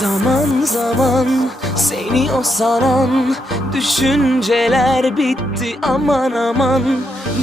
Zaman zaman seni o saran Düşünceler bitti aman aman.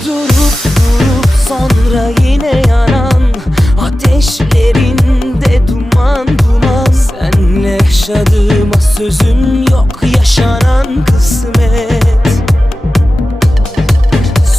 Durup durup sonra yine yanan Ateşlerinde duman duman. Senle yaşadığıma sözüm yok Yaşanan kısmet.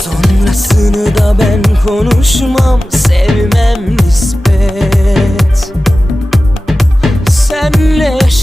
Sonrasını da ben konuşmam Sevmem nispet.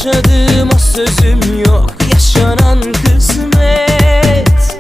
Yaşadığıma sözüm yok. Yaşanan kısmet.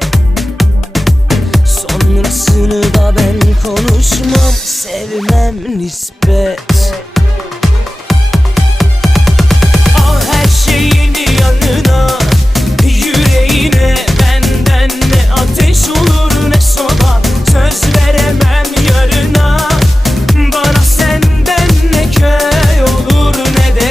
Sonrasını da ben konuşmam. Sevmem nispet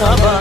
ne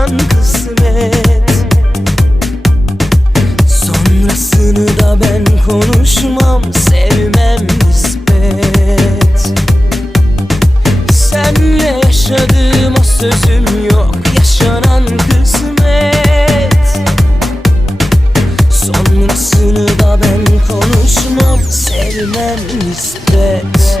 Sevmem nispet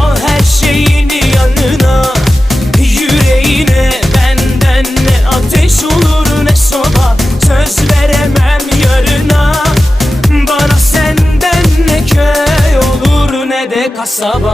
Al her şeyini yanına Yüreğine. Benden ne ateş olur ne soba. Söz veremem yarına. Bana senden ne köy olur ne de kasaba